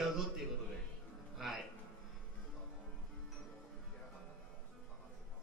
ちゃうぞっていうことで。はい。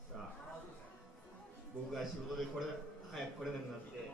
さあ僕が仕事でこれ早く来れなくなって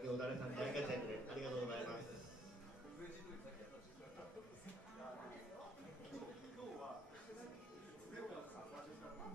よだれさんにやりかちゃいくれありがとうございます。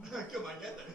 今日間に合ったね。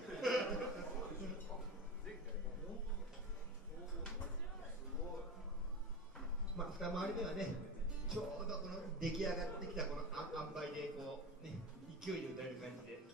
まあ、二回り目はね、ちょうどこの出来上がってきたこのあ塩梅でこう、ね、勢いで歌える感じで、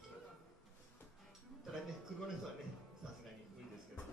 ただね、車の人はね、さすがに無理ですけど。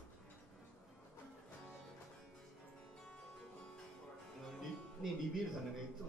リね、リビールさんなんかいつ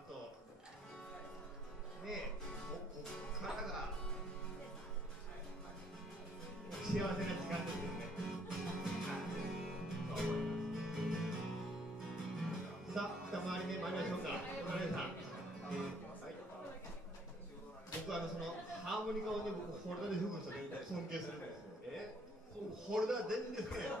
ね、僕ホルダーで吹く人尊敬するんですよ。え僕ホルダー全然吹けない。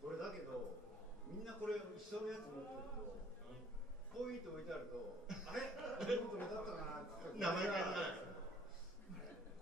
これだけどみんなこれ一緒のやつ持ってるとこういう人置いてあるとあれ俺もこれだったなって名前変えながら。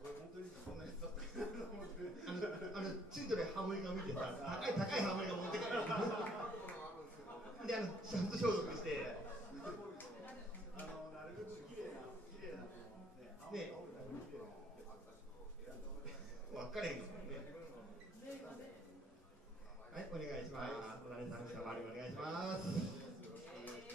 これ本当にこんなやつだったかなと思ってあの、あの、ついてるハモリが見てさ、高い高い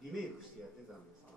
リメイクしてやってたんですけど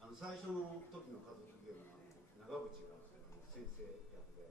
あの最初の時の家族ゲームは長渕があの先生役で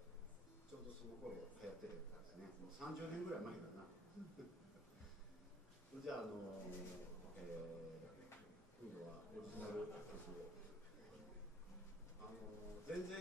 ちょうどその頃流行ってたやつですね。もう30年ぐらい前かな。じゃああの、えー今度はオリジナル曲を。あの全然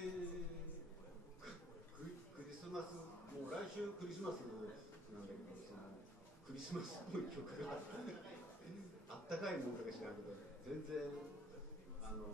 クリクリスマスもう来週クリスマスなんだけどそのクリスマスっぽい曲が。ったかいもんか知らんけど全然あの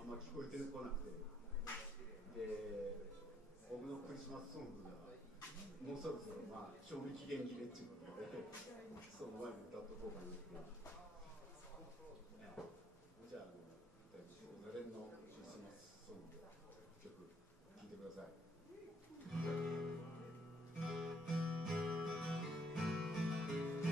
あんま聞こえてこなくてで僕のクリスマスソングがもうそろそろまあ賞味期限切れっていうことで その前に歌っとこうかなって。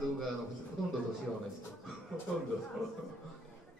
動画のほとんど年は同じと。ほとんど。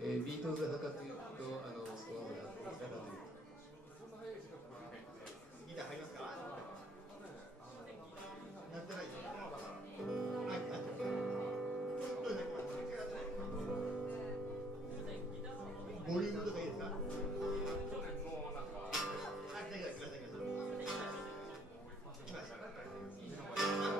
えー、ビートルズ派かというと、あの、そうではなか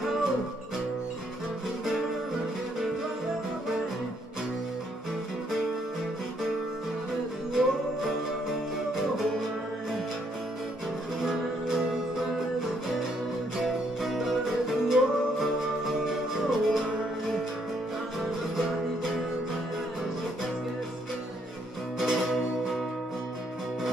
Oh.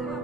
あ、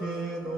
ら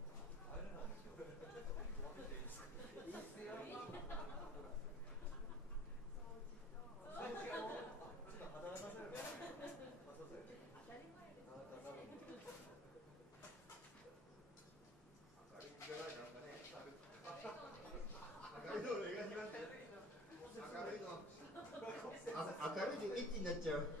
と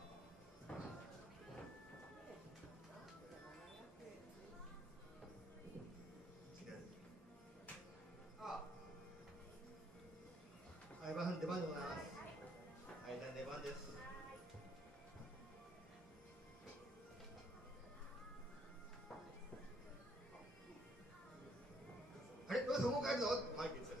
俺そこ帰るぞ。ってマイケルです。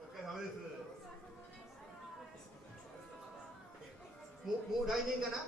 お疲れ様です。ももう来年かな？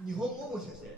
日本語もしかして。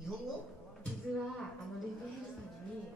日本語？実はあのレフヘルさんに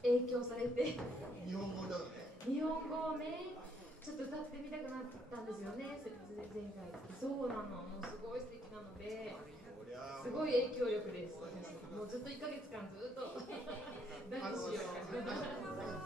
影響されて。日本語だよね。日本語をねちょっと歌ってみたくなったんですよね。せ前回。そうなの。もうすごい素敵なので。すごい影響力です。私もうずっと1ヶ月間ずっと。何しようか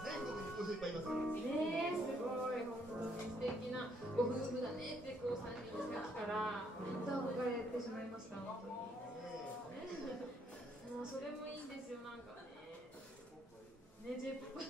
全国にいっぱいいますねすごい。本当に素敵なご夫婦だねってこう3人さっきから歌を憧れてしまいました本当にそれもいいんですよなんかね。ね j p o p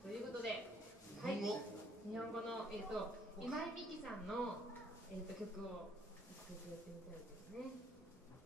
ということで、はい、日本語。の、えー、と今井美樹さんの、えー、と曲を一曲やってみたいですね。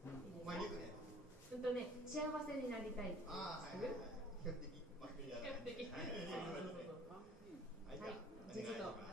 いいですかまあね。うんとね、幸せになりたいっていうああはいはいはい。比較的まあ比比較的。はい。はい。はい、じゃあちょっと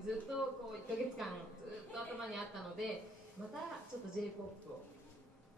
ずっとこう1か月間ずっと頭にあったのでまたちょっと j p o p を。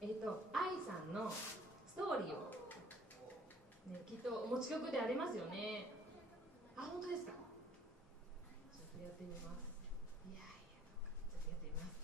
えっ、ー、と AI さんのストーリーを、ね、きっとお持ち曲でありますよね。あ本当ですか？ちょっとやってみます。いやいやちょっとやってみます。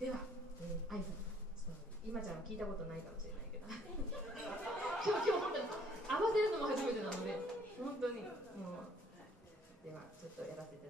では、えー、愛さんストーリー。今ちゃん聞いたことないかもしれないけど。今日今日本当に合わせるのも初めてなので本当にもう。ではちょっとやらせて。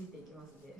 ついていきますんで